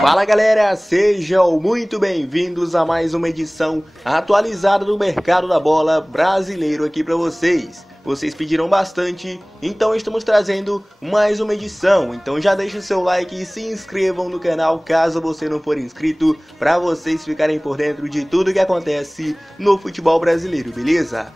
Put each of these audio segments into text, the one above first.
Fala galera, sejam muito bem-vindos a mais uma edição atualizada do mercado da bola brasileiro aqui para vocês. Vocês pediram bastante, então estamos trazendo mais uma edição. Então já deixe o seu like e se inscrevam no canal caso você não for inscrito, para vocês ficarem por dentro de tudo que acontece no futebol brasileiro, beleza?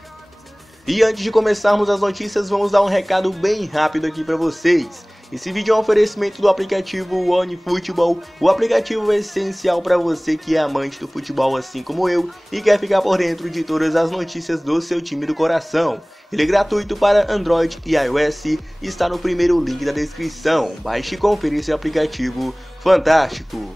E antes de começarmos as notícias, vamos dar um recado bem rápido aqui para vocês. Esse vídeo é um oferecimento do aplicativo OneFootball, o aplicativo essencial para você que é amante do futebol assim como eu e quer ficar por dentro de todas as notícias do seu time do coração. Ele é gratuito para Android e iOS está no primeiro link da descrição. Baixe e confira esse aplicativo fantástico.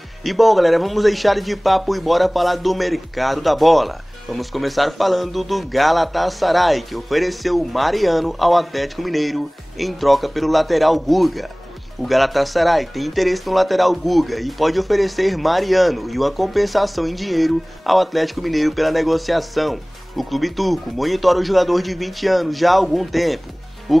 E bom galera, vamos deixar de papo e bora falar do mercado da bola. Vamos começar falando do Galatasaray, que ofereceu o Mariano ao Atlético Mineiro em troca pelo lateral Guga. O Galatasaray tem interesse no lateral Guga e pode oferecer Mariano e uma compensação em dinheiro ao Atlético Mineiro pela negociação. O clube turco monitora o jogador de 20 anos já há algum tempo. O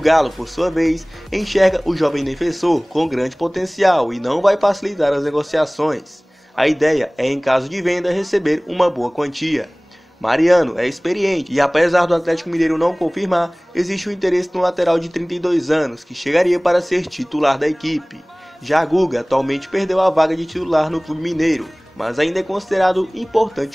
Galo, por sua vez, enxerga o jovem defensor com grande potencial e não vai facilitar as negociações. A ideia é, em caso de venda, receber uma boa quantia. Mariano é experiente e apesar do Atlético Mineiro não confirmar, existe o interesse no lateral de 32 anos que chegaria para ser titular da equipe. Já Guga atualmente perdeu a vaga de titular no clube mineiro, mas ainda é considerado importante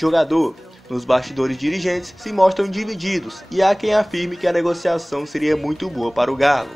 jogador. Nos bastidores dirigentes se mostram divididos e há quem afirme que a negociação seria muito boa para o Galo.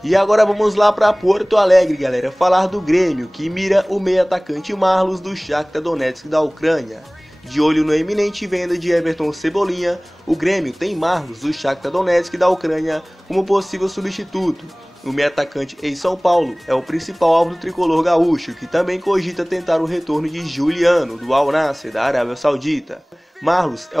E agora vamos lá para Porto Alegre, galera, falar do Grêmio, que mira o meio atacante Marlos do Shakhtar Donetsk da Ucrânia. De olho na eminente venda de Everton Cebolinha, o Grêmio tem Marlos do Shakhtar Donetsk da Ucrânia como possível substituto. O meio atacante em São Paulo é o principal alvo do tricolor gaúcho, que também cogita tentar o retorno de Juliano, do Al Nassr, da Arábia Saudita. Marlos é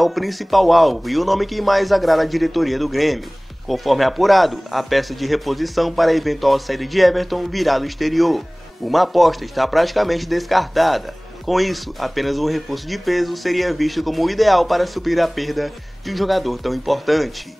o principal alvo e o nome que mais agrada a diretoria do Grêmio. Conforme apurado, a peça de reposição para a eventual saída de Everton virá do exterior. Uma aposta está praticamente descartada, com isso, apenas um reforço de peso seria visto como o ideal para suprir a perda de um jogador tão importante.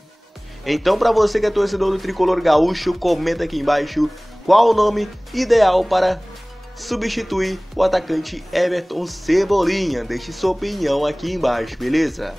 Então, para você que é torcedor do tricolor gaúcho, comenta aqui embaixo qual o nome ideal para substituir o atacante Everton Cebolinha. Deixe sua opinião aqui embaixo, beleza?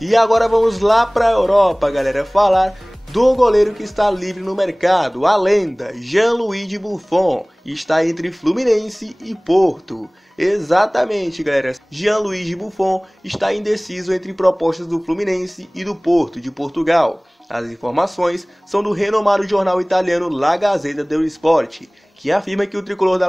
E agora vamos lá para a Europa, galera, falar do goleiro que está livre no mercado, a lenda Jean-Louis Buffon, está entre Fluminense e Porto. Exatamente, galera. Jean-Louis Buffon está indeciso entre propostas do Fluminense e do Porto de Portugal. As informações são do renomado jornal italiano La Gazzetta dello Sport, que afirma que o tricolor da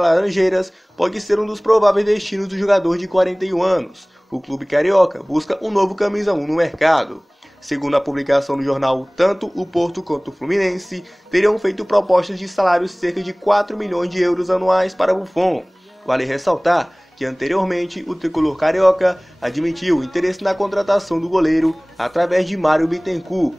Laranjeiras pode ser um dos prováveis destinos do jogador de 41 anos. O clube carioca busca um novo camisa 1 no mercado. Segundo a publicação do jornal, tanto o Porto quanto o Fluminense teriam feito propostas de salários cerca de 4 milhões de euros anuais para Buffon. Vale ressaltar que anteriormente o tricolor carioca admitiu interesse na contratação do goleiro através de Mário Bittencourt,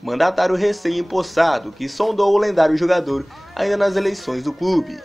mandatário recém-empossado que sondou o lendário jogador ainda nas eleições do clube.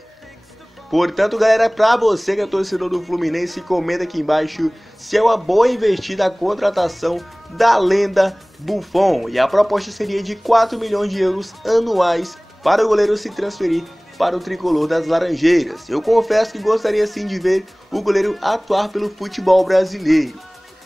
Portanto, galera, para você que é torcedor do Fluminense, comenta aqui embaixo se é uma boa investida a contratação da lenda Buffon. E a proposta seria de 4 milhões de euros anuais para o goleiro se transferir para o tricolor das Laranjeiras. Eu confesso que gostaria sim de ver o goleiro atuar pelo futebol brasileiro.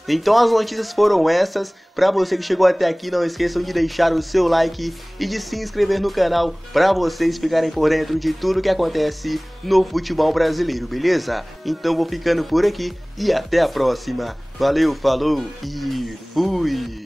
Então as notícias foram essas. Para você que chegou até aqui, não esqueçam de deixar o seu like e de se inscrever no canal para vocês ficarem por dentro de tudo que acontece no futebol brasileiro, beleza? Então vou ficando por aqui e até a próxima. Valeu, falou e fui!